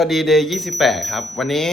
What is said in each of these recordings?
สวัสดีเดย์28 ครับ วันนี้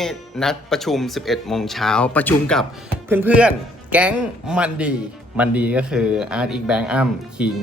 นัดประชุม 11 โมงเช้าประชุมกับเพื่อนๆ แก๊งมันดี มันดีก็คืออาร์ตอีกแบงค์อัมคิง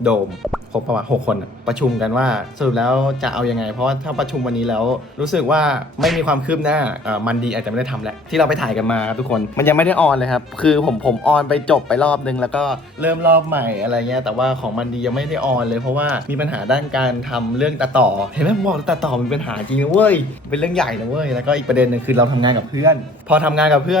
โดมครบประมาณ6คนอะประชุมกันว่าสรุปแล้วจะเอายังไง เพราะว่าถ้าประชุมวันนี้แล้วรู้สึกว่าไม่มีความคืบหน้ามันดีอาจจะไม่ได้ทำแล้ว ที่เราไปถ่ายกันมาครับทุกคนมันยังไม่ได้ออนเลยครับคือผมผมออนไปจบไปรอบนึงแล้วก็เริ่มรอบใหม่อะไรเงี้ยแต่ว่าของมันดียังไม่ได้ออนเลยเพราะว่ามีปัญหาด้านการทำเรื่องตัดต่อเห็นไหมผมบอกตัดต่อมันเป็นปัญหาจริงนะเว้ยเป็นเรื่องใหญ่นะเว้ยแล้วก็อีกประเด็นหนึงคือเราทำงานกับเพื่อน พอทำงานกับเพื่อ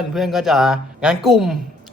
นเพื่อนก็จะงานกลุ่ม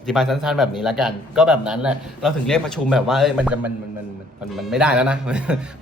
ธิบายสั้นๆแบบนี้ละกัน ก็แบบนั้นแหละ เราถึงเรียกประชุมแบบว่าเอ้ยมันจะมันมันมันมันมันไม่ได้แล้วนะ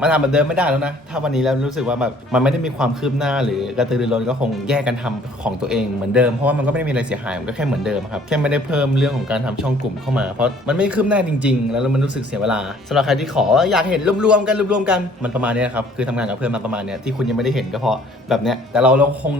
มันทำเหมือนเดิมไม่ได้แล้วนะ ถ้าวันนี้แล้วรู้สึกว่าแบบมันไม่ได้มีความคืบหน้าหรือกระตือรือร้นก็คงแยกกันทำของตัวเองเหมือนเดิม เพราะว่ามันก็ไม่ได้มีอะไรเสียหาย มันก็แค่เหมือนเดิมครับ แค่ไม่ได้เพิ่มเรื่องของการทำช่องกลุ่มเข้ามา เพราะมันไม่คืบหน้าจริง ๆ แล้วมันรู้สึกเสียเวลาสำหรับใครที่ขออยากเห็นรวมๆกันรวมๆกัน มันประมาณนี้ครับ คือทำงานกับเพื่อนมาประมาณเนี้ยที่คุณยังไม่ได้เห็นก็เพราะแบบเนี้ย แต่เราลงคง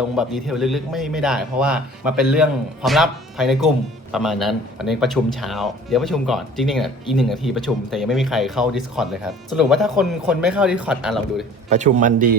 ลงแบบดีเทลลึกๆไม่ไม่ได้ เพราะว่ามันเป็นเรื่องความลับภายในกลุ่มประมาณนั้นอันนี้ประชุมเช้า เดี๋ยวประชุมก่อน จริงๆอะอีกหนึ่งนาทีประชุม แต่ยังไม่มีใครเข้า Discord เลยครับ สรุปว่าถ้าคนคนไม่เข้า Discord อะลองดูดิประชุมมันดี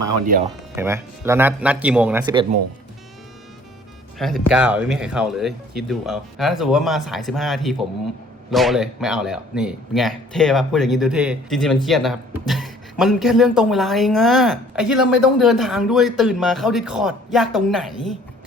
มาคนเดียวเห็นไหมแล้วนัดนัดกี่โมงนะ11โมง59ไม่มีใครเข้าเลย คิดดูเอา ถ้าสมมติว่ามาสาย15นาทีผมโลเลยไม่เอาแล้ว นี่เป็นไงเท่ปะพูดอย่างนี้ดูเท่จริงๆมันเครียดนะครับ มันแค่เรื่องตรงเวลาเองอะไอ้ที่เราไม่ต้องเดินทางด้วยตื่นมาเข้าดิสคอร์ดยากตรงไหน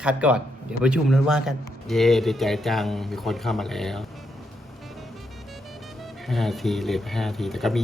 คัดก่อน เดี๋ยวประชุมนั้นว่ากัน เย่ดีใจจัง มีคนเข้ามาแล้วห้าทีเลทห้าทีแต่ก็มี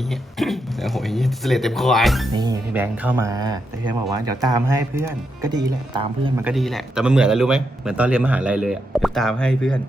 โอ้โหเหี้ยสเลทเต็มคอยนี่พี่แบงค์เข้ามาแต่พี่แบงค์บอกว่าเดี๋ยวตามให้เพื่อนก็ดีแหละ ตามเพื่อนมันก็ดีแหละ แต่มันเหมือนอะไรรู้ไหมเหมือนตอนเรียนมหาลัยเลยอะเดี๋ยวตามให้เพื่อน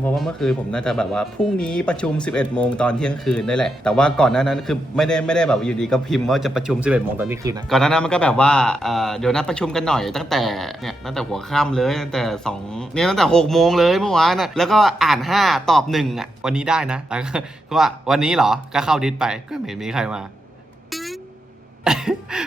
เพราะว่าเมื่อคืนผมน่าจะแบบว่าพรุ่งนี้ประชุม 11 โมงตอนเที่ยงคืนได้แหละ แต่ว่าก่อนหน้านั้นคือไม่ได้ไม่ได้แบบอยู่ดีก็พิมพ์ว่าจะประชุม 11 โมงตอนเที่ยงคืนนะ ก่อนหน้านั้นมันก็แบบว่าเอ่อเดี๋ยวนัดประชุมกันหน่อยตั้งแต่เนี่ยตั้งแต่หัวค่ำเลยตั้งแต่2เนี่ยตั้งแต่ 6 โมงเลยเมื่อวานนะแล้วก็อ่าน 5 ตอบ1อะวันนี้ได้นะแล้วก็ก็ว่าวันนี้เหรอก็เข้าดิสไปก็ไม่เห็นมีใครมา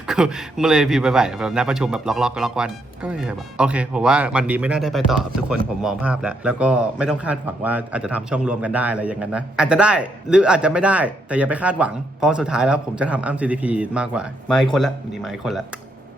กูกูเลยพิมพ์ไปไปแบบนัดประชุมแบบล็อกๆก็ล็อกวันก็ไม่ใช่ปะโอเคผมว่ามันดีไม่น่าได้ไปต่อครับทุกคนผมมองภาพแล้ว แล้วก็ไม่ต้องคาดหวังว่าอาจจะทำช่องรวมกันได้อะไรอย่างนั้นนะ อาจจะได้หรืออาจจะไม่ได้ แต่อย่าไปคาดหวัง เพราะสุดท้ายแล้วผมจะทำอ้ำ CDP มากกว่ามาอีกคนละนี่มาอีกคนละ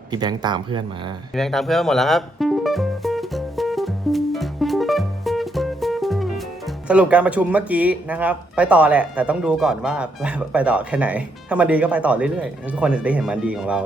พี่แบงค์ตามเพื่อนมาพี่แบงค์ตามเพื่อนมาหมดแล้วครับ สรุปการประชุมเมื่อกี้นะครับ ไปต่อแหละ แต่ต้องดูก่อนว่าไปต่อแค่ไหน ถ้ามันดีก็ไปต่อเรื่อยๆทุกคนจะได้เห็นมันดีของเรา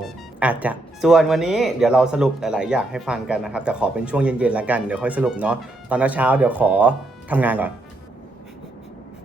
อาจจะส่วนวันนี้เดี๋ยวเราสรุปหลายๆอย่างให้ฟังกันนะครับแต่ขอเป็นช่วงเย็นๆแล้วกันเดี๋ยวค่อยสรุปเนาะตอนเช้าเดี๋ยวขอทำงานก่อน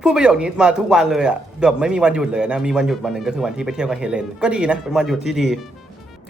พูดประโยคนี้มาทุกวันเลยอะแบบไม่มีวันหยุดเลยนะ มีวันหยุดวันหนึ่งก็คือวันที่ไปเที่ยวกับเฮเลน ก็ดีนะ เป็นวันหยุดที่ดี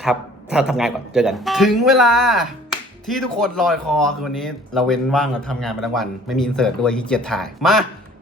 ครับ ถ้าทำงานก่อน เจอกัน ถึงเวลา ที่ทุกคนลอยคอคือวันนี้เราเว้นว่างเราทำงานมาทั้งวัน ไม่มีอินเสิร์ตด้วยขี้เกียจถ่ายมา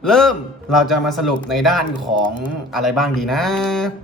เริ่มเราจะมาสรุปในด้านของอะไรบ้างดีนะ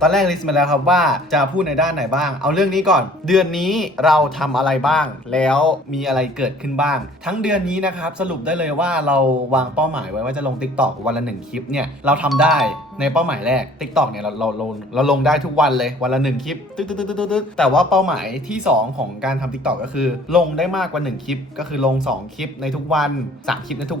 ตอนแรกลิสต์มาแล้วครับว่าจะพูดในด้านไหนบ้าง เอาเรื่องนี้ก่อน เดือนนี้เราทำอะไรบ้าง แล้วมีอะไรเกิดขึ้นบ้าง ทั้งเดือนนี้นะครับสรุปได้เลยว่าเราวางเป้าหมายไว้ว่าจะลง Tik t o อกวันละหนึ่งคลิปเนี่ยเราทำได้ในเป้าหมายแรก Tik t o อกเนี่ยเราเราเราเราลงได้ทุกวันเลยวันละหนึ่งคลิปตึ๊ดตึ๊ดตึ๊ดตึ๊ดตึ๊ดแต่ว่าเป้าหมายที่ 2 ของการทำ Tik t o อกก็คือ ลงได้มากกว่า 1 คลิป ก็คือลง 2 คลิปในทุกวัน 3 คลิปในทุก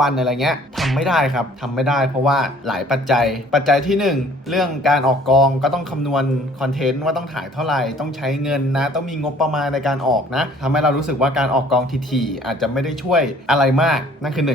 วันอะไรเงี้ยทำไม่ได้ครับทำไม่ได้ เพราะว่าหลายปัจจัย ปัจจัยที่ 1 เรื่องการออกกองก็ต้องคำนวณคอนเทนต์ว่าต้องถ่ายเท่าไหร่ต้องใช้เงินนะ ต้องมีงบประมาณในการออกนะทำให้เรารู้สึกว่าการออกกองทีๆอาจจะไม่ได้ช่วยอะไรมากนั่นคือ 1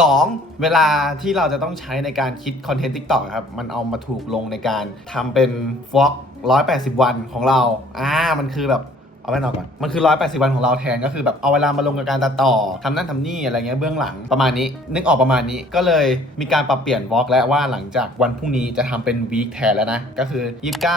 2 เวลาที่เราจะต้องใช้ในการคิดคอนเทนต์ TikTok ครับ มันเอามาถูกลงในการทำเป็นฟล็อก180 วันของเรา อ่า มันคือแบบ เอาไว้นอกก่อน มันคือ 180 วันของเราแทนก็คือแบบเอาเวลามาลงกับการตัดต่อทำนั่นทำนี่อะไรเงี้ยเบื้องหลังประมาณนี้ นึกออกประมาณนี้ก็เลยมีการปรับเปลี่ยนวอล์กแล้วว่าหลังจากวันพรุ่งนี้จะทำเป็นวีคแทนแล้วนะ ก็คือ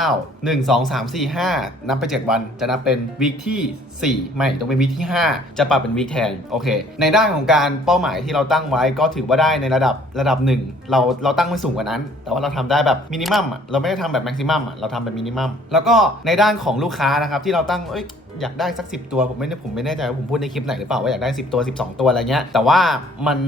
29 1 2 3 4 5 นับไป 7 วันจะนับเป็นวีคที่ 4 ไม่ต้องเป็นวีคที่ 5 จะปรับเป็นวีคแทนโอเค ในด้านของการเป้าหมายที่เราตั้งไว้ก็ถือว่าได้ในระดับระดับหนึ่งเราเราตั้งไว้สูงกว่านั้น แต่ว่าเราทำได้แบบมินิมัมอะเราไม่ได้ทำแบบแม็กซิมัมอะเราทำแบบมินิมัมแล้วก็ในด้านของลูกค้านะครับที่เราตั้งเอ้ย อยากได้สัก 10 ตัวผมไม่ได้ผมไม่แน่ใจว่าผมพูดในคลิปไหนหรือเปล่าว่าอยากได้ 10 ตัว 12 ตัวอะไรเงี้ยแต่ว่ามัน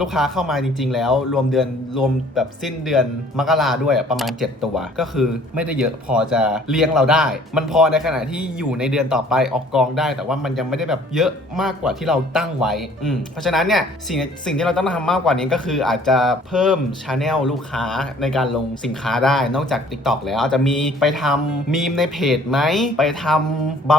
ลูกค้าเข้ามาจริง ๆ แล้ว รวมเดือนรวมแบบสิ้นเดือนมกราด้วยประมาณ 7 ตัว ก็คือไม่ได้เยอะพอจะเลี้ยงเราได้ มันพอในขณะที่อยู่ในเดือนต่อไปออกกองได้ แต่ว่ามันยังไม่ได้แบบเยอะมากกว่าที่เราตั้งไว้อืมเพราะฉะนั้นเนี่ยสิ่งสิ่งที่เราต้องทำมากกว่านี้ก็คืออาจจะเพิ่มช anel ลูกค้าในการลงสินค้าได้นอกจาก TikTok แล้วอาจจะมีไปทำมีมในเพจไหมไปทำบา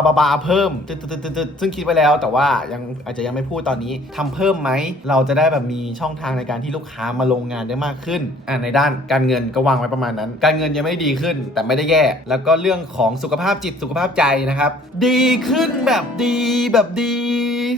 บาบาเพิ่มตึ๊ดตึ๊ดตึ๊ดตึ๊ดซึ่งคิดไว้แล้ว แต่ว่ายังอาจจะยังไม่พูดตอนนี้ทำเพิ่มไหมเราจะได้แบบมีช่องทางในการที่ลูกค้ามาลงงานได้มากขึ้นอ่าในด้านการเงินก็วางไว้ประมาณนั้น การเงินยังไม่ได้ดีขึ้น แต่ไม่ได้แย่ แล้วก็เรื่องของสุขภาพจิตสุขภาพใจนะครับ ดีขึ้นแบบดีแบบดี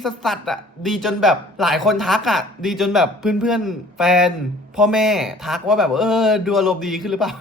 สัสๆอะดีจนแบบหลายคนทักอะ ดีจนแบบเพื่อนๆแฟน พ่อแม่ทักว่าแบบเออดูอารมณ์ดีขึ้นหรือเปล่า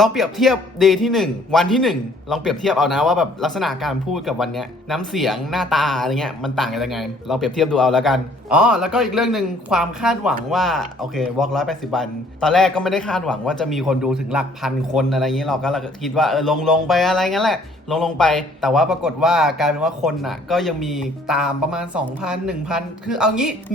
ลองเปรียบเทียบเดย์ที่ 1 วันที่ 1 ลองเปรียบเทียบเอานะว่าแบบลักษณะการพูดกับวันเนี้ยน้ำเสียงหน้าตาอะไรเงี้ยมันต่างกันยังไงลองเปรียบเทียบดูเอาแล้วกันอ๋อแล้วก็อีกเรื่องหนึ่งความคาดหวังว่าโอเควอล์กร้อยแปดสิบวันตอนแรกก็ไม่ได้คาดหวังว่าจะมีคนดูถึงหลักพันคนอะไรเงี้ยเราก็คิดว่าเออลงลงไปอะไรงั้นแหละ ลงลงไป แต่ว่าปรากฏว่ากลายเป็นว่าคนน่ะก็ยังมีตามประมาณ 2,000 1,000 คือเอางี้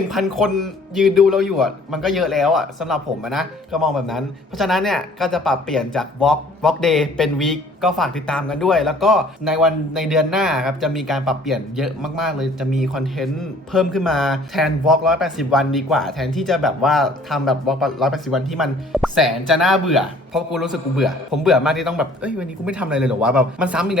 1,000 คนยืนดูเราอยู่อะมันก็เยอะแล้วอะสำหรับผมอะนะก็มองแบบนั้น เพราะฉะนั้นเนี่ยก็จะปรับเปลี่ยนจากาก Walk Walk Day เป็น Week ก็ฝากติดตามกันด้วย แล้วก็ในวันในเดือนหน้าครับจะมีการปรับเปลี่ยนเยอะมากๆ เลยจะมีคอนเทนต์เพิ่มขึ้นมาแทน Walk 180วันดีกว่า แทนที่จะแบบว่าทำแบบ Walk 180วันที่มันแสนจะน่าเบื่อ เพราะกูรู้สึกกูเบื่อ ผมเบื่อมากที่ต้องแบบเอ้ยวันนี้กูไม่ทำอะไรเลยหรอวะแบบมันซ้ำอีกแ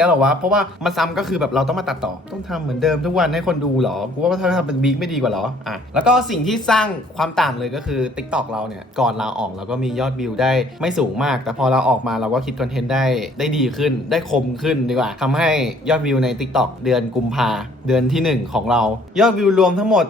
ล้วหรอวะเพราะว่ามันซ้ำก็คือแบบเราต้องมาตัดต่อต้องทำเหมือนเดิมทุกวันให้คนดูเหรอกูว่าถ้าทำเป็นบิ๊กไม่ดีกว่าเหรออะแล้วก็สิ่งที่สร้างความต่างเลยก็คือ Tik t o อกเราเนี่ยก่อนลาออกเราก็มียอดวิวได้ไม่สูงมาก แต่พอเราออกมาเราก็คิดคอนเทนต์ได้ได้ดีขึ้น ได้คมขึ้นดีกว่าทำให้ยอดวิวใน Tik t o อกเดือนกุมภาเดือนที่หนึ่งของเรา ยอดวิวรวมทั้งหมด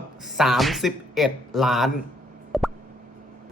31 ล้าน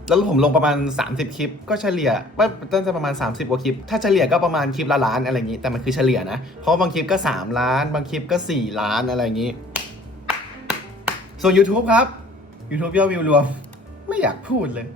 แล้วผมลงประมาณ 30 คลิป ก็เฉลี่ยว่าต้นจะประมาณ 30กว่าคลิป ถ้าเฉลี่ยก็ประมาณคลิปละล้านอะไรอย่างนี้ แต่มันคือเฉลี่ยนะ เพราะบางคลิปก็ 3 ล้าน บางคลิปก็ 4 ล้านอะไรอย่างนี้ ส่วน YouTube ครับ YouTube ยอดวิวรวม ไม่อยากพูดเลย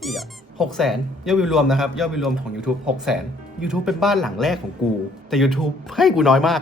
เหี้ยหกแสนยอดวิวรวมนะครับ ยอดวิวรวมของ YouTube 6 0แสน YouTube เป็นบ้านหลังแรกของกู แต่ YouTube ให้กูน้อยมาก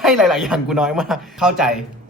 ให้หลาย ๆ อย่างกูน้อยมาก เข้าใจ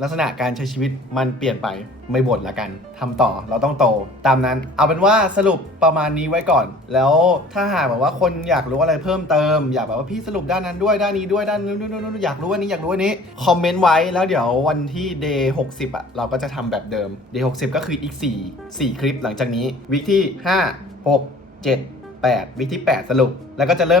ลักษณะการใช้ชีวิตมันเปลี่ยนไปไม่บ่นละกันทำต่อเราต้องโต ตามนั้น เอาเป็นว่าสรุปประมาณนี้ไว้ก่อน แล้วถ้าหากแบบว่าคนอยากรู้อะไรเพิ่มเติม อยากแบบว่าพี่สรุปด้านนั้นด้วยด้านนี้ด้วยด้านนู้นนู้นอยากรู้อันนี้อยากรู้อันนี้คอมเมนต์ไว้แล้วเดี๋ยววันที่ day 60 อะ เราก็จะทำแบบเดิม day 60 ก็คืออีก 4 4 คลิปหลังจากนี้วิกที่ 5 6 7 8 วิกที่ 8 สรุป แล้วก็จะเริ่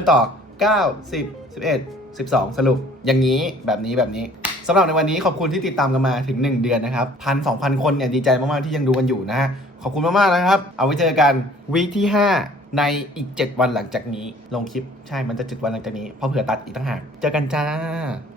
มต่อ 9 10 11 12 สรุป อย่างนี้แบบนี้แบบนี้สำหรับในวันนี้ขอบคุณที่ติดตามกันมาถึง 1 เดือนนะครับพันสองพันคนเนี่ยดีใจมากๆที่ยังดูกันอยู่นะฮะขอบคุณมากๆนะครับ เอาไว้เจอกันวีคที่ 5 ในอีก 7 วันหลังจากนี้ ลงคลิปใช่มันจะ 7 วันหลังจากนี้เพราะเผื่อตัดอีกตั้งหากเจอกันจ้า